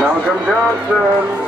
Malcolm Johnson.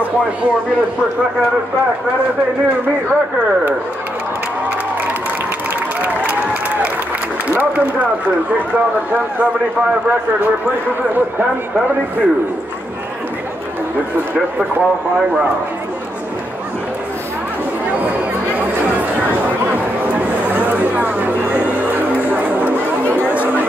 10.4 meters per second at his back. That is a new meet record. Malcolm Johnson takes down the 1075 record, replaces it with 1072. This is just the qualifying round.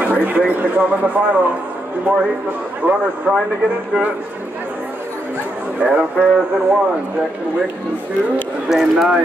Great things to come in the final. Two more heats runners trying to get into it. Adam Ferris in one, Jackson Wicks in two, Zane Nye